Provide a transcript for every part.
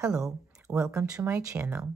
Hello, welcome to my channel.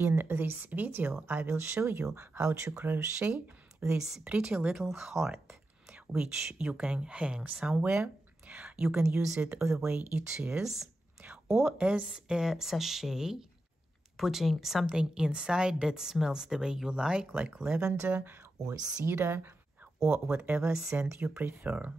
In this video, I will show you how to crochet this pretty little heart, which you can hang somewhere. You can use it the way it is, or as a sachet, putting something inside that smells the way you like, like lavender or cedar, or whatever scent you prefer.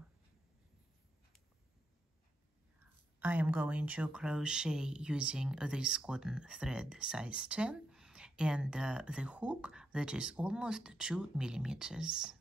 I am going to crochet using this cotton thread size 10 and uh, the hook that is almost 2 millimeters.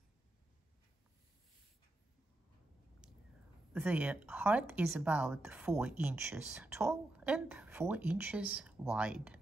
The heart is about 4 inches tall and 4 inches wide.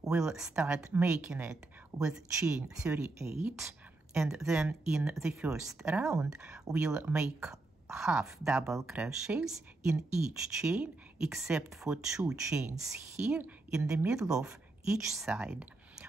We'll start making it with chain 38 and then in the first round we'll make half double crochets in each chain except for two chains here in the middle of each side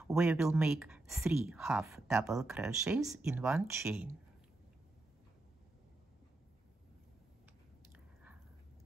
where we'll make three half double crochets in one chain.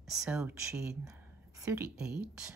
So chain 38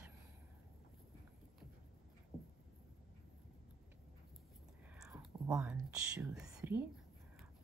one two three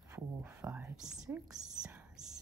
four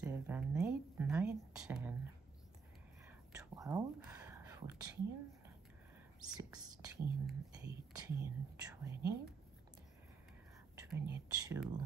five six seven, eight, nine, ten, twelve, fourteen, sixteen, eighteen, twenty, twenty-two,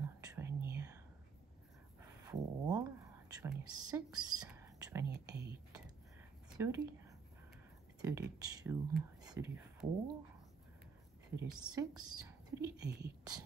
twenty-four, twenty-six, twenty-eight, thirty, thirty-two, thirty-four, thirty-six, thirty-eight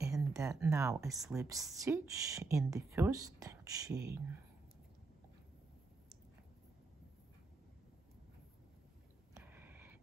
and uh, now a slip stitch in the first chain.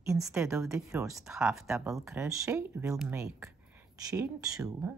Instead of the first half double crochet we'll make chain two.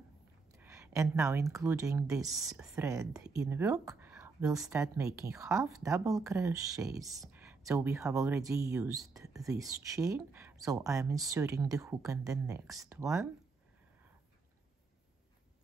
And now including this thread in work we'll start making half double crochets. So we have already used this chain. So i'm inserting the hook in the next one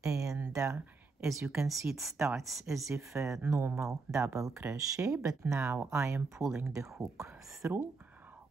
and uh, as you can see it starts as if a normal double crochet but now I am pulling the hook through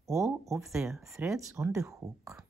all of the threads on the hook.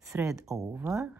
Thread over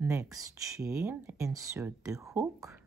next chain insert the hook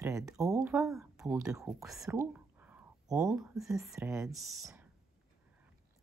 thread over pull the hook through all the threads.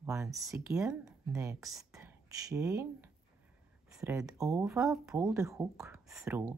Once again next chain thread over, pull the hook through.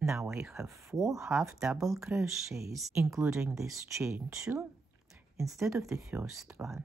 Now I have four half double crochets, including this chain two, instead of the first one.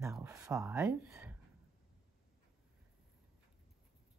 Now five,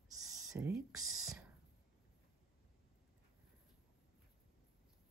six,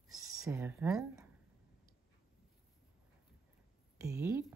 seven, eight,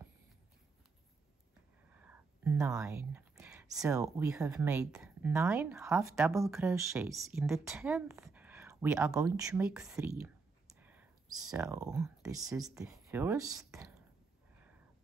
9 so we have made 9 half double crochets. In the 10th we are going to make 3 so this is the first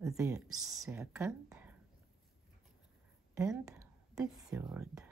the second and the third.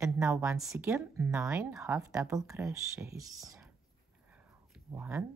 And now once again 9 half double crochets. One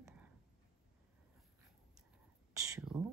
two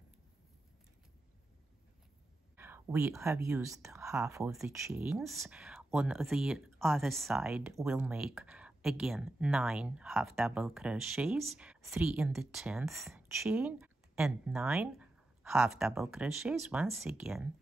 we have used half of the chains. On the other side, we'll make again nine half double crochets, three in the 10th chain, and nine half double crochets once again.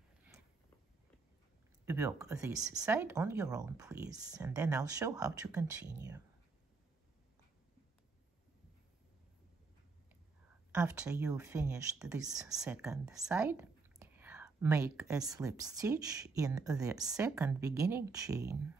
Work this side on your own, please, and then I'll show how to continue. After you finished this second side, make a slip stitch in the second beginning chain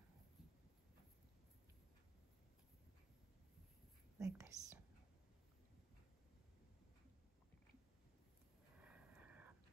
like this.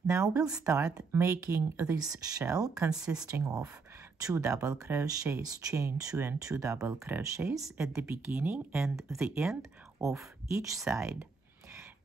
Now we'll start making this shell consisting of two double crochets, chain two and two double crochets at the beginning and the end of each side.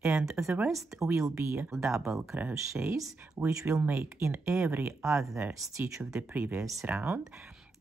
And the rest will be double crochets, which we'll make in every other stitch of the previous round,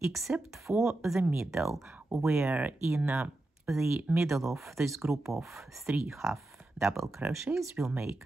except for the middle, where in uh, the middle of this group of three half double crochets, we'll make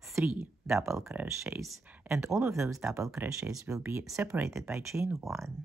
three double crochets and all of those double crochets will be separated by chain one.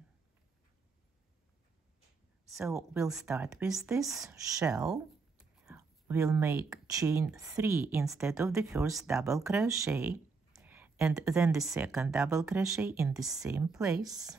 So we'll start with this shell. We'll make chain three instead of the first double crochet and then the second double crochet in the same place.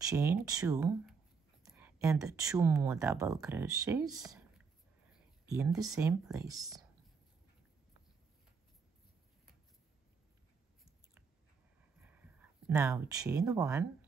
Chain two and two more double crochets in the same place. Now chain one,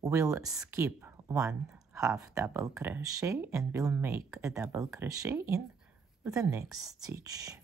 we'll skip one half double crochet and we'll make a double crochet in the next stitch.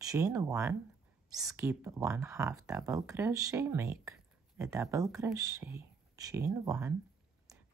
Chain one, skip one half double crochet, make a double crochet. Chain one,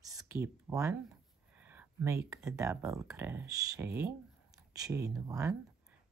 skip one, make a double crochet, chain one,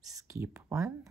skip one,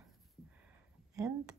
and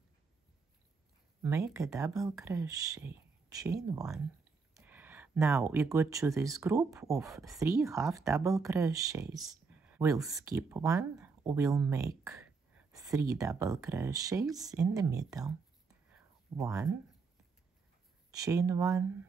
make a double crochet chain one now we go to this group of three half double crochets. We'll skip one. We'll make three double crochets in the middle. One chain one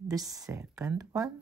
the second one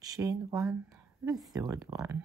chain one the third one.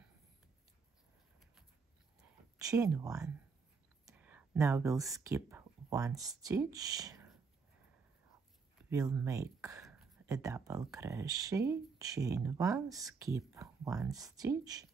Chain one. Now we'll skip one stitch. We'll make a double crochet chain one skip one stitch.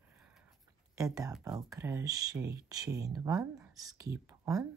A double crochet chain one skip one.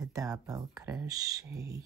A double crochet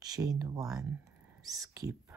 chain one skip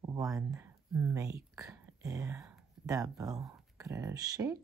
one. Make a double crochet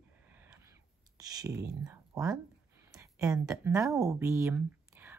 chain one. And now we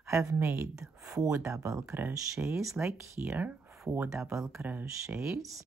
have made four double crochets like here four double crochets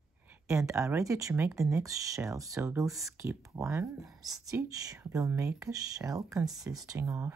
and are ready to make the next shell. So we'll skip one stitch. We'll make a shell consisting of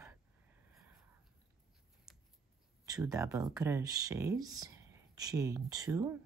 two double crochets chain two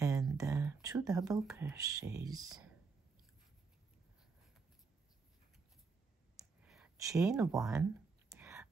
and uh, two double crochets. Chain one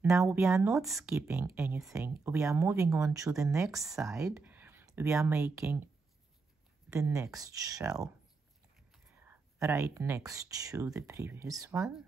now we are not skipping anything. We are moving on to the next side. We are making the next shell right next to the previous one.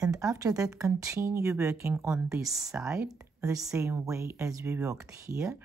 And after that continue working on this side the same way as we worked here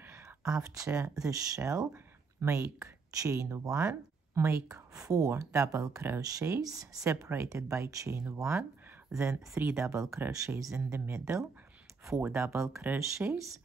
after the shell make chain one make four double crochets separated by chain one then three double crochets in the middle four double crochets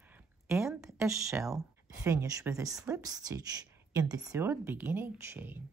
and a shell. Finish with a slip stitch in the third beginning chain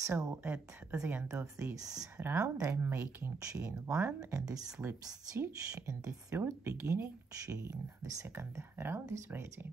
So at the end of this round, I'm making chain one and the slip stitch in the third beginning chain. The second round is ready.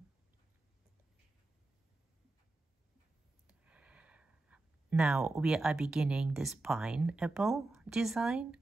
Now we are beginning this pineapple design.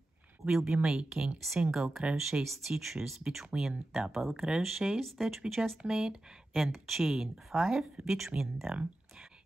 We'll be making single crochet stitches between double crochets that we just made and chain five between them.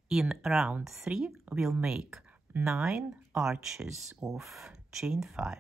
In round 3, we'll make 9 arches of chain 5.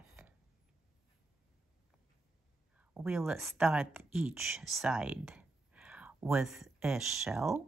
We'll start each side with a shell.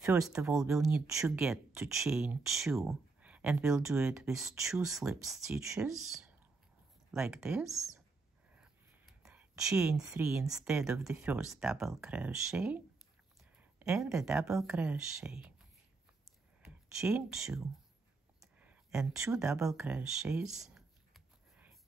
First of all, we'll need to get to chain 2 and we'll do it with two slip stitches like this. Chain 3 instead of the first double crochet and a double crochet chain two and two double crochets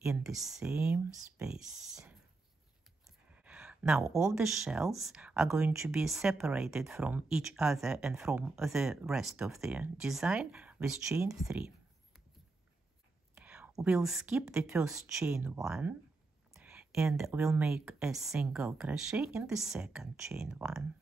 in the same space now all the shells are going to be separated from each other and from the rest of the design with chain 3. We'll skip the first chain 1 and we'll make a single crochet in the second chain 1.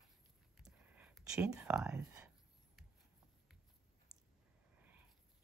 Chain 5.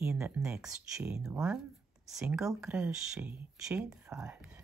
In next chain 1, single crochet, chain 5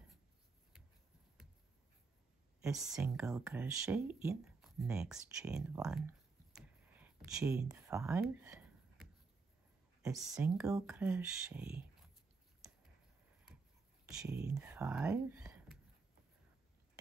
a single crochet in next chain one. Chain five. A single crochet. Chain five.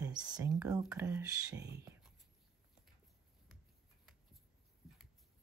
A single crochet.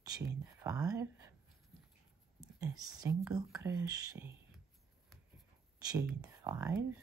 Chain five a single crochet. Chain five.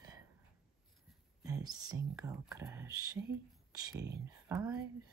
A single crochet. Chain five.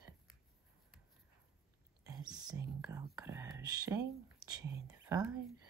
A single crochet. Chain five.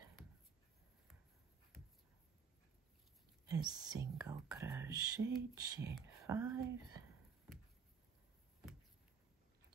A single crochet. Chain five.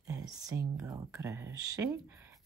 A single crochet.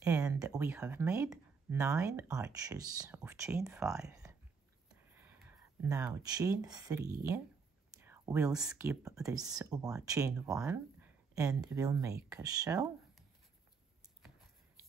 And we have made nine arches of chain five. Now chain three we'll skip this one, chain one and we'll make a shell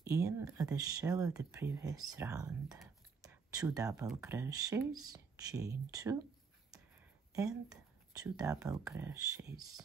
in the shell of the previous round. Two double crochets chain two and two double crochets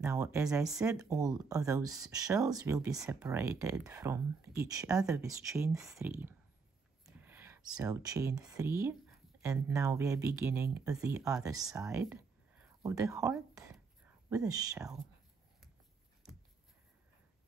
now as I said all of those shells will be separated from each other with chain three. So chain three and now we are beginning the other side of the heart with a shell.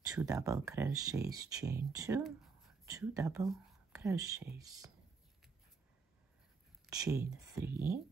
Two double crochets chain two two double crochets. Chain three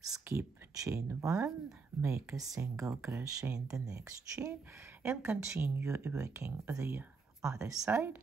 skip chain one make a single crochet in the next chain and continue working the other side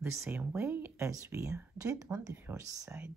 the same way as we did on the first side.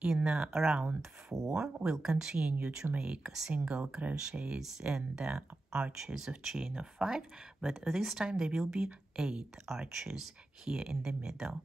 In uh, round four we'll continue to make single crochets and uh, arches of chain of five but this time there will be eight arches here in the middle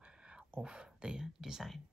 of the design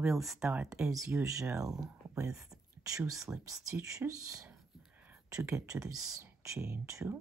we'll start as usual with two slip stitches to get to this chain two.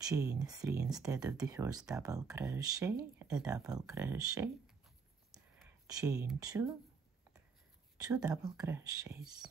Chain three instead of the first double crochet a double crochet. Chain two two double crochets.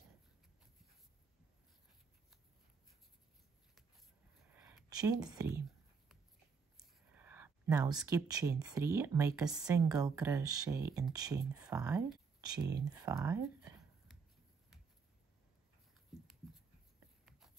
Chain three now skip chain three make a single crochet in chain five chain five.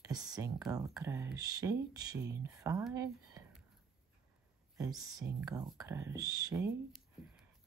A single crochet chain five. A single crochet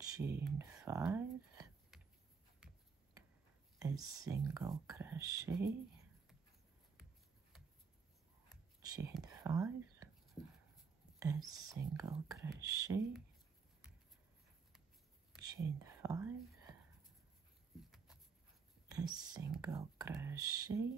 chain five. A single crochet chain five a single crochet chain five a single crochet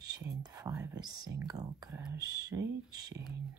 chain five a single crochet chain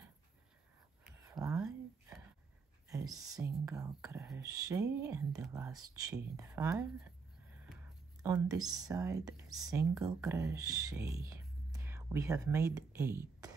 five a single crochet and the last chain five. On this side a single crochet we have made eight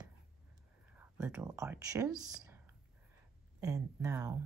little arches. And now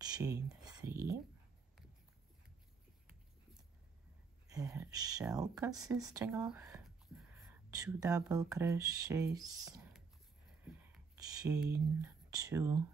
chain three. A shell consisting of two double crochets. Chain two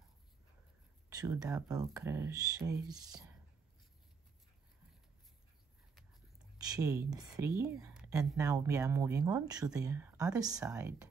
two double crochets. Chain three and now we are moving on to the other side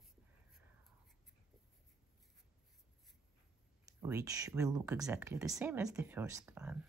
which will look exactly the same as the first one.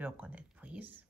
Work on it, please.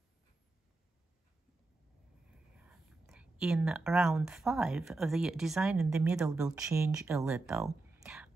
In round 5, the design in the middle will change a little.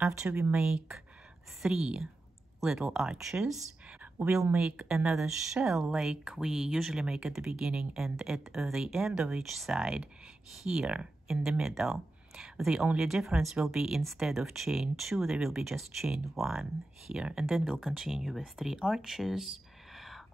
After we make three little arches, we'll make another shell like we usually make at the beginning and at the end of each side here in the middle. The only difference will be instead of chain 2, there will be just chain 1 here. And then we'll continue with 3 arches,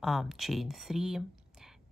um, chain 3,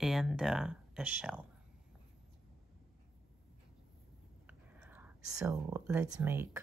and uh, a shell. So let's make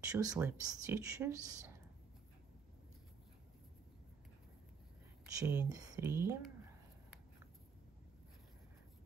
two slip stitches, chain 3,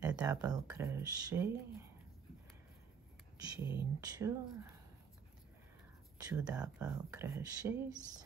a double crochet, chain two. Two double crochets.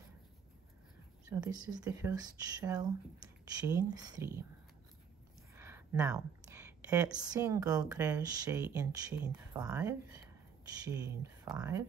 So this is the first shell. Chain three. Now a single crochet in chain five. Chain five.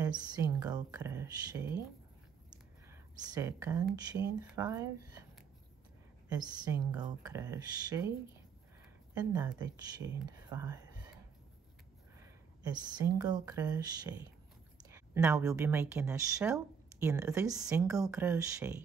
A single crochet second chain five a single crochet another chain five a single crochet. Now we'll be making a shell in this single crochet.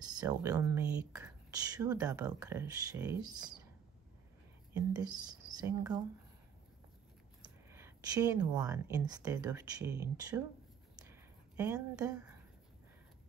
So we'll make two double crochets in this single. Chain one instead of chain two and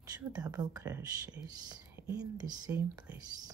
two double crochets in the same place.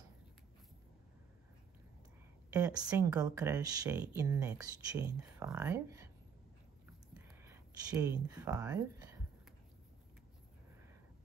A single crochet in next chain 5 chain 5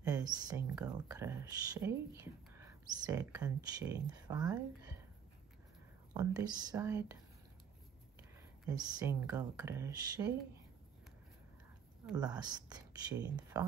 a single crochet. Second chain 5 on this side. A single crochet last chain 5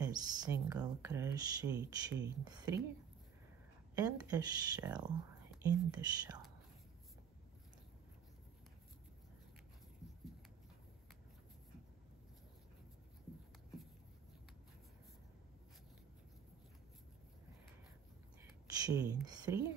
a single crochet chain 3 and a shell in the shell. chain three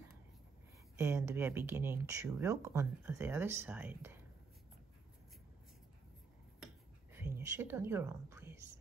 and we are beginning to work on the other side finish it on your own please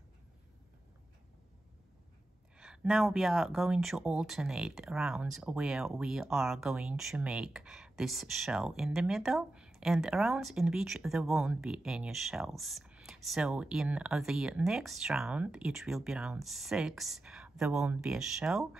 now we are going to alternate rounds where we are going to make this shell in the middle and rounds in which there won't be any shells. So in the next round, it will be round 6, there won't be a shell,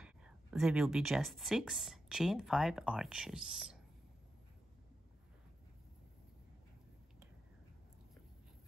there will be just 6 chain 5 arches.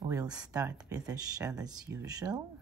We'll start with a shell as usual.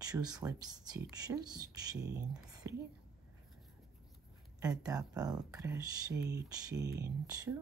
Two slip stitches chain three. A double crochet chain two.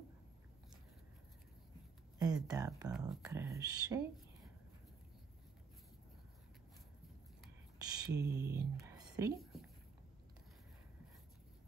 A double crochet chain three.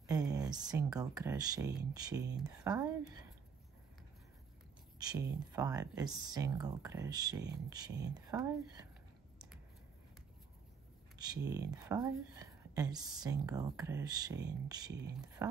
A single crochet in chain five chain five is single crochet in chain five. Chain 5 is single crochet in chain 5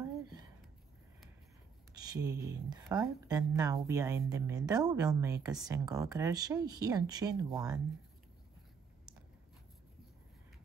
chain 5 and now we are in the middle. We'll make a single crochet. Here in chain 1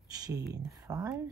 chain 5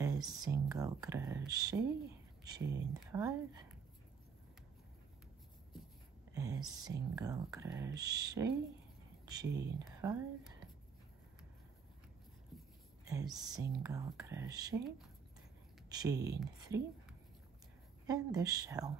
a single crochet. Chain 5 a single crochet chain 5 a single crochet chain three. And the shell.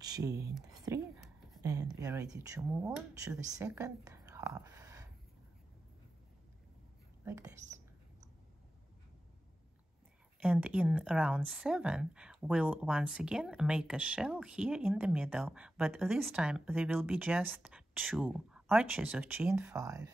Chain three and we are ready to move on to the second half like this and in round 7 we'll once again make a shell here in the middle but this time there will be just two arches of chain 5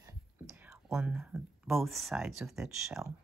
on both sides of that shell.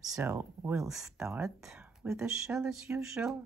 So we'll start with the shell as usual.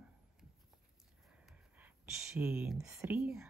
Chain 3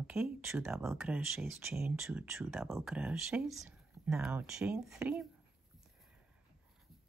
okay two double crochets chain two two double crochets. Now chain three.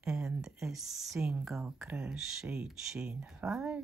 And a single crochet chain five.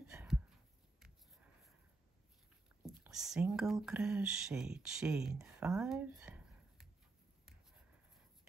Single crochet chain five.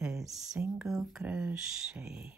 A single crochet.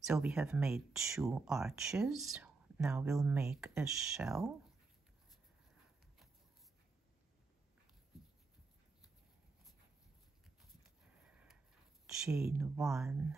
So we have made two arches. Now we'll make a shell chain one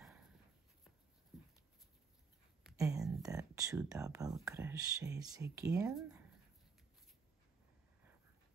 and two double crochets again.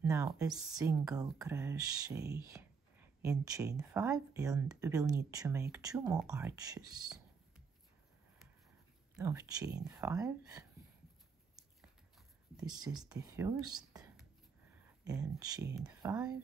Now a single crochet in chain five and we'll need to make two more arches of chain five. This is the first and chain five.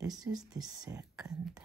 This is the second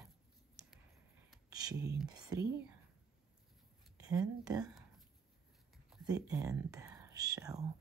chain three. And the end shell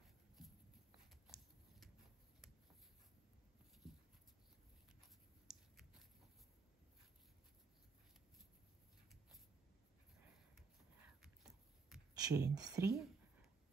chain three.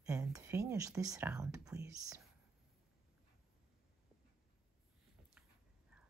And finish this round please.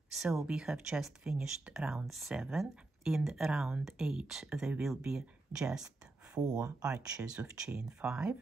So we have just finished round seven in round 8 there will be just four arches of chain 5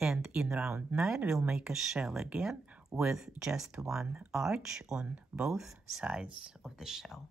and in round 9 we'll make a shell again with just one arch on both sides of the shell.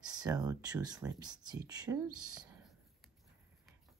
So two slip stitches,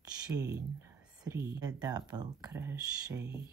chain 3, a double crochet,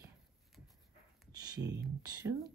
chain 2,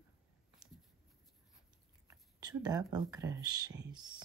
two double crochets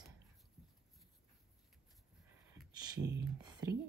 chain three.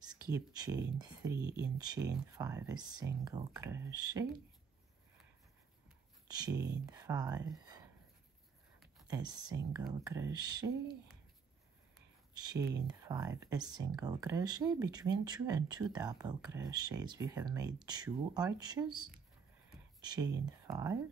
Skip chain three in chain five a single crochet. Chain five a single crochet. Chain five a single crochet between two and two double crochets. We have made two arches. Chain five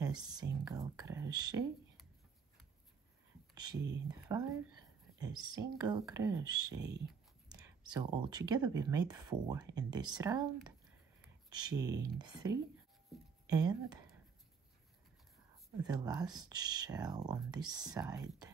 a single crochet. Chain five. A single crochet. So altogether we've made four in this round. Chain three. And the last shell on this side.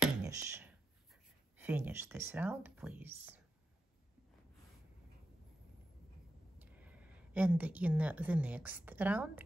Finish. Finish this round please and in the next round.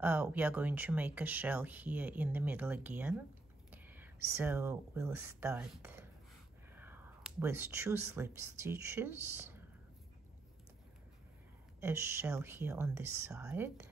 Uh, we are going to make a shell here in the middle again. So we'll start with two slip stitches. A shell here on this side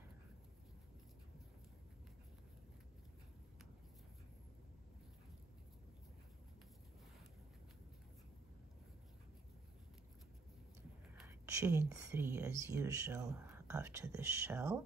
chain three as usual after the shell.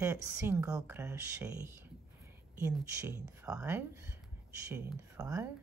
A single crochet in chain five chain five.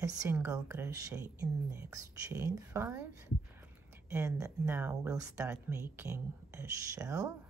A single crochet in next chain five. And now we'll start making a shell.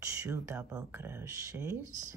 Two double crochets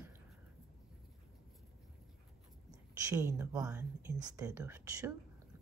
chain one instead of two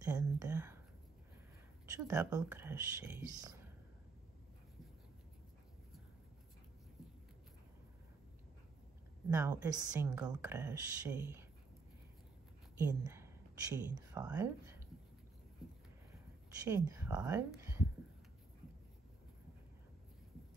and uh, two double crochets. Now a single crochet in chain five. Chain five.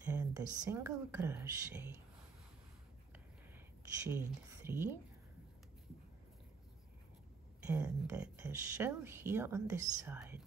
And a single crochet. Chain three and a shell here on this side.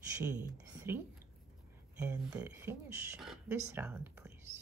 Chain three and finish this round please.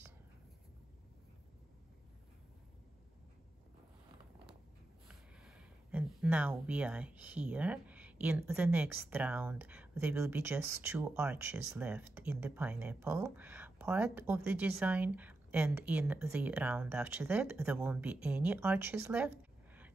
And now we are here in the next round there will be just two arches left in the pineapple part of the design. And in the round after that there won't be any arches left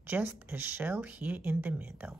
just a shell here in the middle.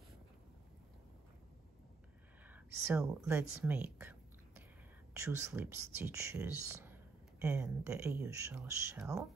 So let's make two slip stitches and a usual shell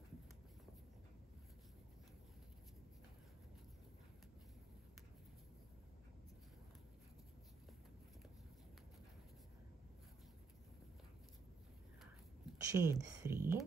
chain three.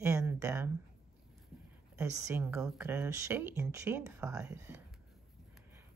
And um, a single crochet in chain five.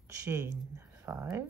Chain 5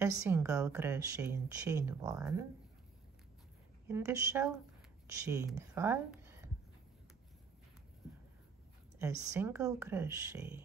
a single crochet in chain 1 in the shell chain 5 a single crochet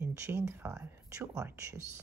in chain 5 two arches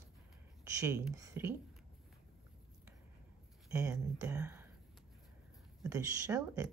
chain 3 and uh, the shell at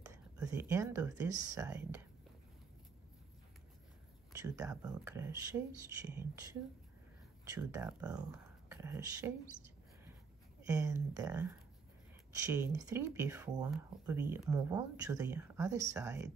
the end of this side. Two double crochets chain two. Two double crochets. And uh, chain three before we move on to the other side.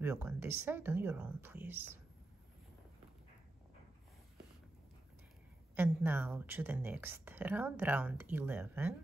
Work on this side on your own please and now to the next round round 11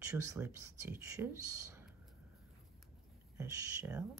two slip stitches a shell.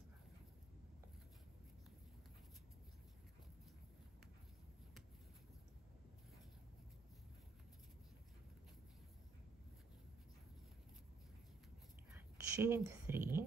Chain 3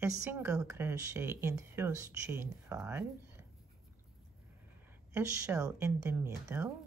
a single crochet in first chain 5 a shell in the middle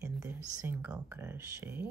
in the single crochet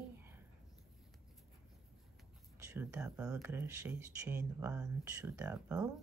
two double crochets chain 1 two double.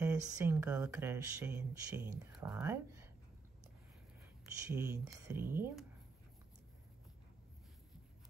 A single crochet in chain 5 chain three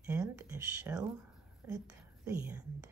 and a shell at the end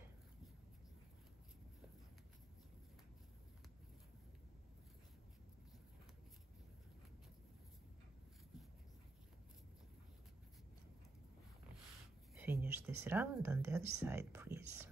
finish this round on the other side please.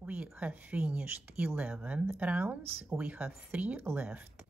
We have finished 11 rounds. We have three left.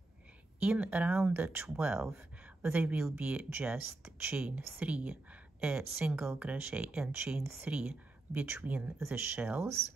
In round 12 there will be just chain 3 a single crochet and chain 3 between the shells.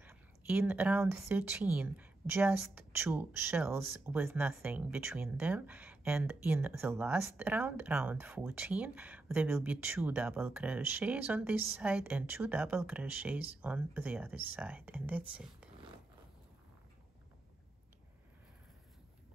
In round 13 just two shells with nothing between them and in the last round round 14 there will be two double crochets on this side and two double crochets on the other side. And that's it.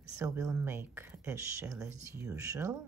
So we'll make a shell as usual.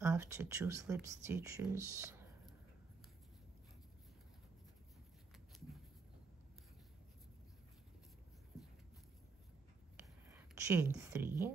After two slip stitches chain three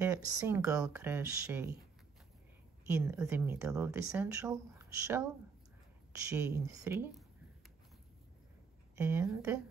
a single crochet in the middle of the central shell chain three and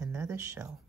another shell.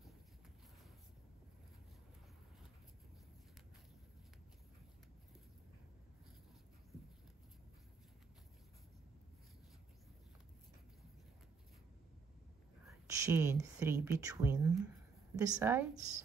Chain three between the sides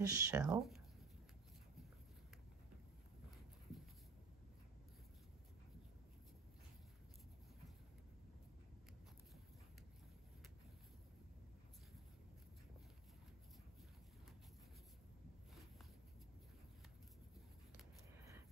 a shell.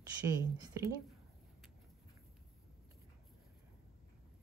Chain three.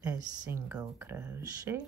A single crochet.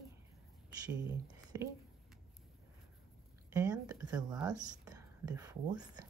Chain three and the last the fourth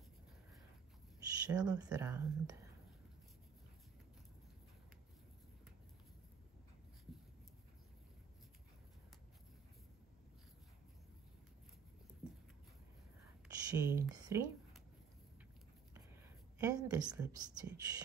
shell of the round. Chain three and the slip stitch.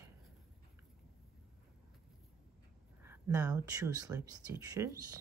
Now two slip stitches.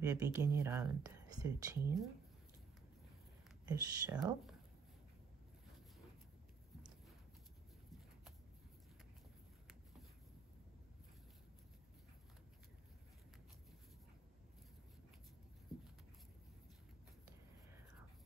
We are beginning around 13 shell.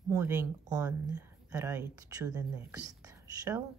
Moving on right to the next shell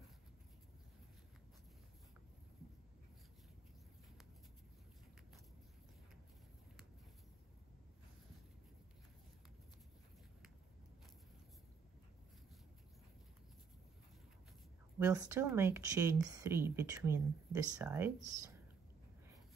we'll still make chain three between the sides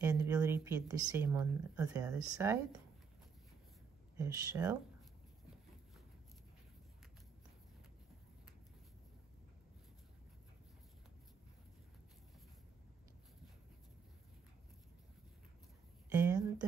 and we'll repeat the same on the other side a shell and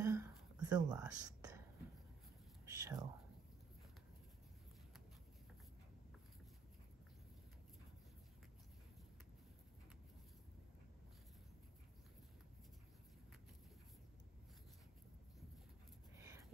the last shell.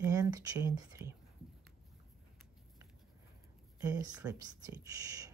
And chain three. A slip stitch.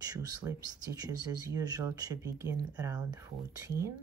Two slip stitches as usual to begin round 14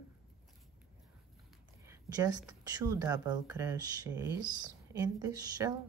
just two double crochets in this shell.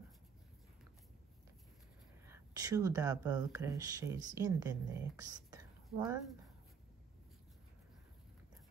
Two double crochets in the next one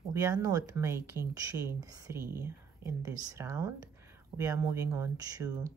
we are not making chain three in this round. We are moving on to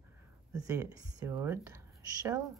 the third shell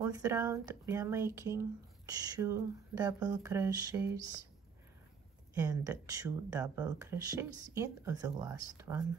of the round. We are making two double crochets and two double crochets in the last one.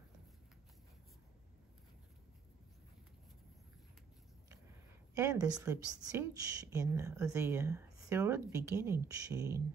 And the slip stitch in the third beginning chain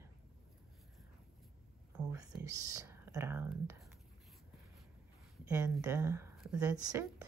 of this round and uh, that's it.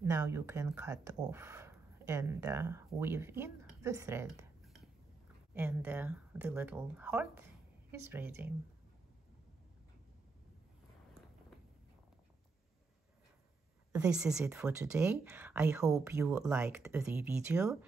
Now you can cut off and uh, weave in the thread. And uh, the little heart is ready. This is it for today. I hope you liked the video.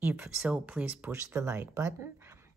If so please push the like button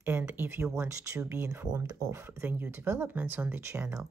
and if you want to be informed of the new developments on the channel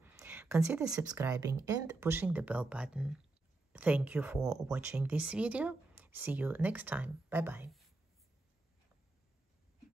consider subscribing and pushing the bell button Thank you for watching this video. See you next time. Bye-bye.